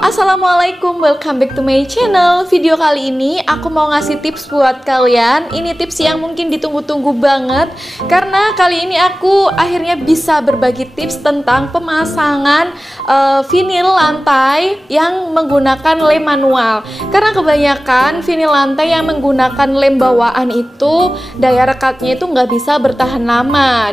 Assalamualaikum, welcome back to my channel. Video kali ini aku mau ngasih tips buat kalian. Ini tips yang mungkin ditunggu-tunggu banget Karena kali ini aku akhirnya bisa berbagi tips tentang pemasangan uh, vinil lantai yang menggunakan lem manual. Karena kebanyakan vinil lantai yang menggunakan lem bawaan itu Daya rekatnya itu nggak bisa bertahan lama.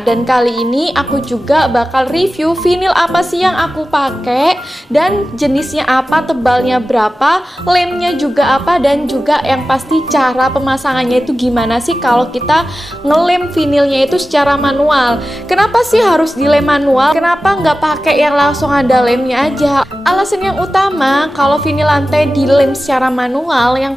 Dan kali ini aku juga bakal review vinil apa sih yang aku pakai Dan jenisnya apa apa, tebalnya berapa, lemnya juga apa, dan juga yang pasti cara pemasangannya itu gimana sih kalau kita ngelem vinilnya itu secara manual. Kenapa sih harus dilem manual? Kenapa nggak pakai yang langsung ada lemnya aja? Alasan yang utama kalau vinil lantai dilem secara manual yang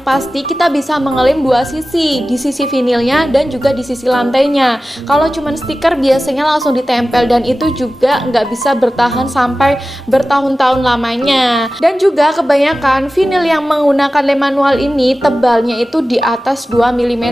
pasti kita bisa mengelem dua sisi, di sisi vinilnya dan juga di sisi lantainya. Kalau cuma stiker biasanya langsung ditempel dan itu juga nggak bisa bertahan sampai bertahun-tahun lamanya. Dan juga kebanyakan vinil yang menggunakan lem manual ini tebalnya itu di atas 2 mm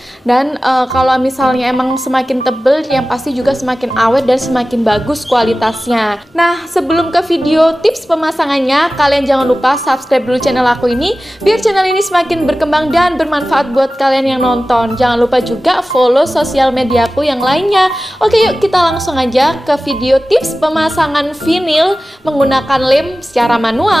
dan e, kalau misalnya emang semakin tebel yang pasti juga semakin awet dan semakin bagus kualitasnya. Nah sebelum ke video tips pemasangannya kalian jangan lupa subscribe dulu channel aku ini biar channel ini semakin berkembang dan bermanfaat buat kalian yang nonton. Jangan lupa juga follow sosial mediaku yang lainnya. Oke yuk kita langsung aja ke video tips pemasangan vinil menggunakan lem secara manual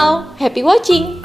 Happy watching!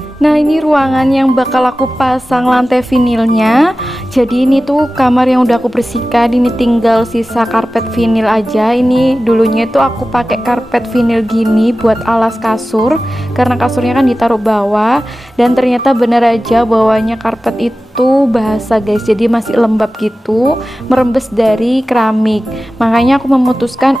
Nah ini ruangan yang bakal aku pasang lantai vinilnya. Jadi ini tuh kamar yang udah aku bersihkan. Ini tinggal sisa karpet vinil aja. Ini dulunya tuh aku pakai karpet vinil gini buat alas kasur Karena kasurnya kan ditaruh bawah. Dan ternyata bener aja bawahnya karpet itu bahasa guys. Jadi masih lembab gitu Merembes dari keramik. Makanya aku memutuskan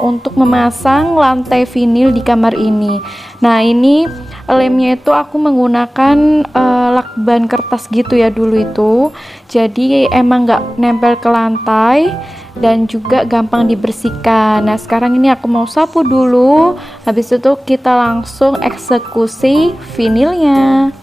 untuk memasang lantai vinil di kamar ini. Nah ini lemnya itu aku menggunakan uh, lakban kertas gitu ya dulu itu. Jadi emang nggak nempel ke lantai dan juga gampang dibersihkan. Nah sekarang ini aku mau sapu dulu. Habis itu kita langsung eksekusi vinilnya.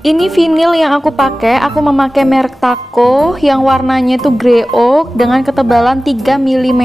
Ini vinil yang aku pakai, aku memakai merek Taco yang warnanya itu grey oak dengan ketebalan 3 mm.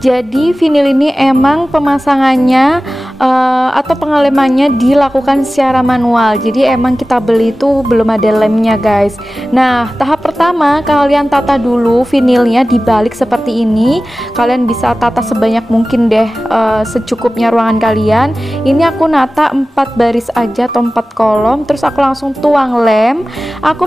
Jadi vinil ini emang pemasangannya uh, atau pengelemannya dilakukan secara manual. Jadi emang kita beli itu belum ada lemnya, guys. Nah, tahap pertama kalian tata dulu vinilnya dibalik seperti ini. Kalian bisa tata sebanyak mungkin deh uh, secukupnya ruangan kalian. Ini aku nata 4 baris aja atau 4 kolom, terus aku langsung tuang lem aku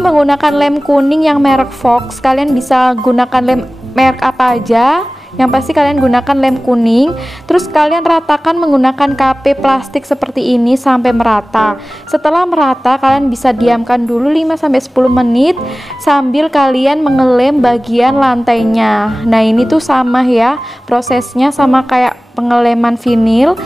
menggunakan lem kuning yang merek Fox kalian bisa gunakan lem merek apa aja yang pasti kalian gunakan lem kuning. Terus kalian ratakan menggunakan KP plastik seperti ini sampai merata. Setelah merata kalian bisa diamkan dulu 5-10 menit sambil kalian mengelem bagian lantainya. Nah ini tuh sama ya prosesnya sama kayak pengeleman vinil.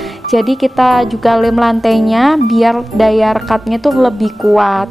Jadi kita juga lem lantainya biar daya rekatnya tuh lebih kuat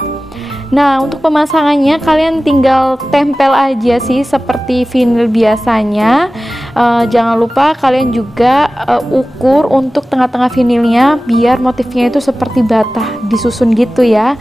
Nah, untuk pemasangannya kalian tinggal tempel aja sih seperti vinil biasanya. Uh, jangan lupa kalian juga uh, ukur untuk tengah-tengah vinilnya biar motifnya itu seperti bata disusun gitu ya.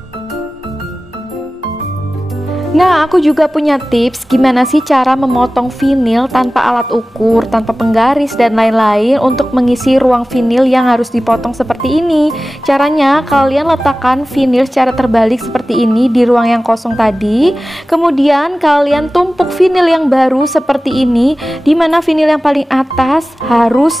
Nah, aku juga punya tips gimana sih cara memotong vinil tanpa alat ukur, tanpa penggaris dan lain-lain untuk mengisi ruang vinil yang harus dipotong seperti ini. Caranya, kalian letakkan vinil secara terbalik seperti ini di ruang yang kosong tadi. Kemudian, kalian tumpuk vinil yang baru seperti ini, di mana vinil yang paling atas harus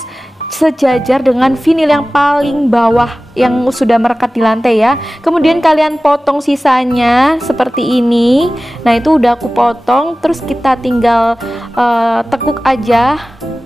sejajar dengan vinil yang paling bawah yang sudah merekat di lantai ya. Kemudian kalian potong sisanya seperti ini. Nah itu udah aku potong terus kita tinggal uh, tekuk aja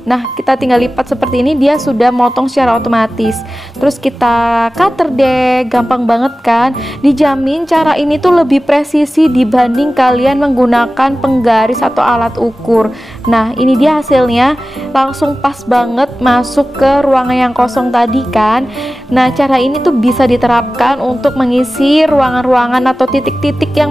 Nah, kita tinggal lipat seperti ini dia sudah motong secara otomatis. Terus kita cutter deh, gampang banget kan? Dijamin cara ini tuh lebih presisi dibanding kalian menggunakan penggaris atau alat ukur. Nah, ini dia hasilnya. Langsung pas banget masuk ke ruangan yang kosong tadi kan. Nah, cara ini tuh bisa diterapkan untuk mengisi ruangan-ruangan atau titik-titik yang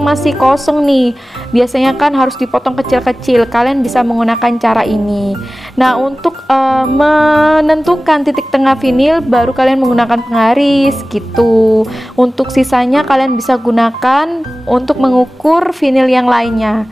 masih kosong nih. Biasanya kan harus dipotong kecil-kecil. Kalian bisa menggunakan cara ini. Nah, untuk uh, menentukan titik tengah vinil baru kalian menggunakan penggaris gitu. Untuk sisanya kalian bisa gunakan untuk mengukur vinil yang lainnya.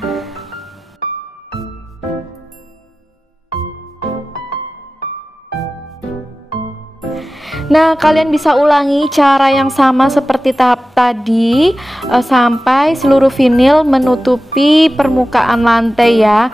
Nah, kalian bisa ulangi cara yang sama seperti tahap tadi uh, sampai seluruh vinil menutupi permukaan lantai ya.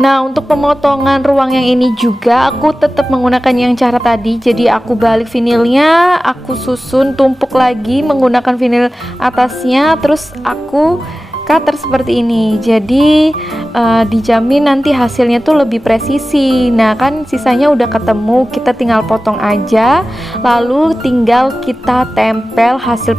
Nah, untuk pemotongan ruang yang ini juga aku tetap menggunakan yang cara tadi. Jadi aku balik vinilnya, aku susun tumpuk lagi menggunakan vinil atasnya, terus aku cutter seperti ini. Jadi uh, dijamin nanti hasilnya tuh lebih presisi. Nah kan sisanya udah ketemu kita tinggal potong aja lalu tinggal kita tempel hasil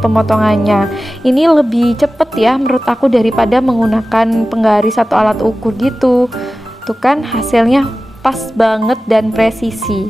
pemotongannya. Ini lebih cepet ya menurut aku daripada menggunakan penggaris atau alat ukur gitu. Tuh kan hasilnya pas banget dan presisi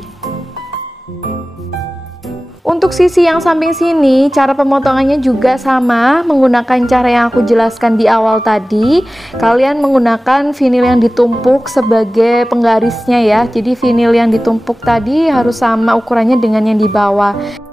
untuk sisi yang samping sini, cara pemotongannya juga sama, menggunakan cara yang aku jelaskan di awal tadi. Kalian menggunakan vinil yang ditumpuk sebagai penggarisnya ya. Jadi vinil yang ditumpuk tadi harus sama ukurannya dengan yang di bawah.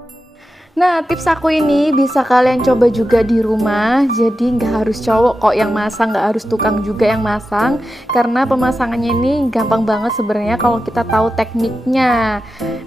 Nah, tips aku ini bisa kalian coba juga di rumah. Jadi nggak harus cowok kok yang masang, nggak harus tukang juga yang masang. Karena pemasangannya ini gampang banget sebenarnya kalau kita tahu tekniknya.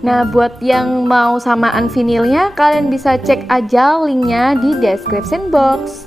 Nah, buat yang mau samaan vinilnya, kalian bisa cek aja linknya di description box.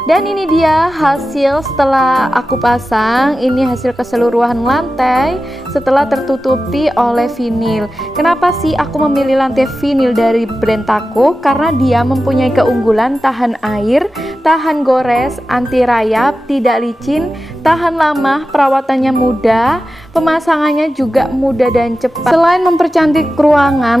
Dan ini dia hasil setelah aku pasang. Ini hasil keseluruhan lantai setelah tertutupi oleh vinil. Kenapa sih aku memilih lantai vinil dari brand Taco? Karena dia mempunyai keunggulan tahan air, tahan gores, anti rayap, tidak licin, tahan lama, perawatannya mudah, pemasangannya juga mudah dan cepat. Selain mempercantik ruangan,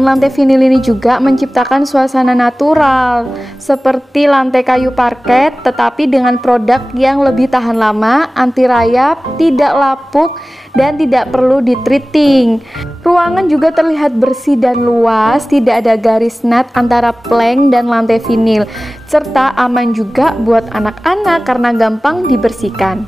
lantai vinil ini juga menciptakan suasana natural seperti lantai kayu parket tetapi dengan produk yang lebih tahan lama, anti rayap, tidak lapuk, dan tidak perlu ditreating. Ruangan juga terlihat bersih dan luas, tidak ada garis nat antara plank dan lantai vinil, serta aman juga buat anak-anak karena gampang dibersihkan.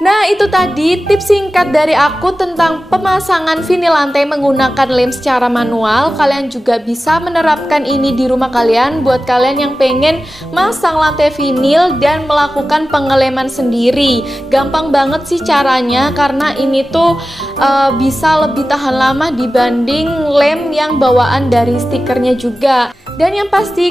Nah itu tadi tips singkat dari aku tentang pemasangan vinil lantai menggunakan lem secara manual. Kalian juga bisa menerapkan ini di rumah kalian buat kalian yang pengen masang lantai vinil dan melakukan pengeleman sendiri. Gampang banget sih caranya karena ini tuh uh, bisa lebih tahan lama dibanding lem yang bawaan dari stikernya juga dan yang pasti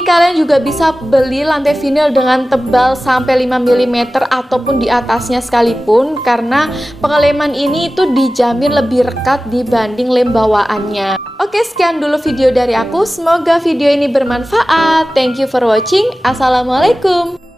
kalian juga bisa beli lantai vinil dengan tebal sampai 5 mm ataupun di atasnya sekalipun karena pengeleman ini itu dijamin lebih rekat dibanding lem bawaannya. Oke sekian dulu video dari aku, semoga video ini bermanfaat. Thank you for watching. Assalamualaikum.